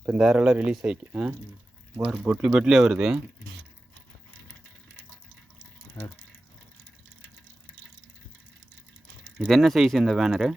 இப்போ இந்த ஏரெல்லாம் ரிலீஸ் ஆயிக்கு ஆ? ஒரு பொட்லி பொட்லியாக வருது. இது என்ன சைஸ் இந்த பேனரு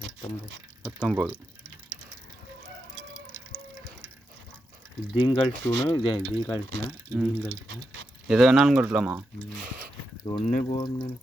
பத்தொம்பது பத்தொம்போது இதையும் கழிச்சுணும் இதே கழிச்சுனா இதையும் கழிச்சுனா எதை வேணாலும் கொடுக்கலாமா இது ஒன்றே போகணும்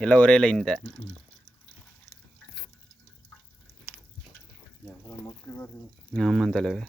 எல்லாம் ஒரே லைன் தான் ஆமாம் தலைவர்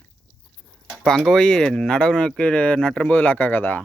இப்போ அங்கே போய் நடவுக்கு நட்டும்போது லாக் ஆகாதா?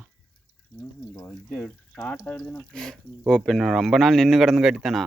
ஓ இன்னும் ரொம்ப நாள் நின்று கிடந்து கட்டித்தானா?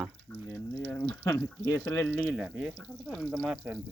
இல்லையில்ல கேஸில் இந்த மாதிரி தான் இருந்து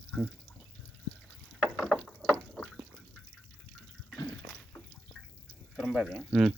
திரும்ப அது ம்.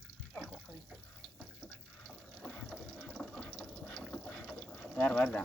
வேறு வருதா?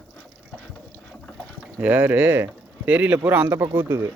யாரு? தெரியல பூரா அந்த பக்கம் ஊற்றுது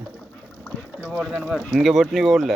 இங்கே பொட்லி போடல.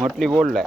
மொட்லி போடல.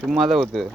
சும்மா தான் ஊற்றுது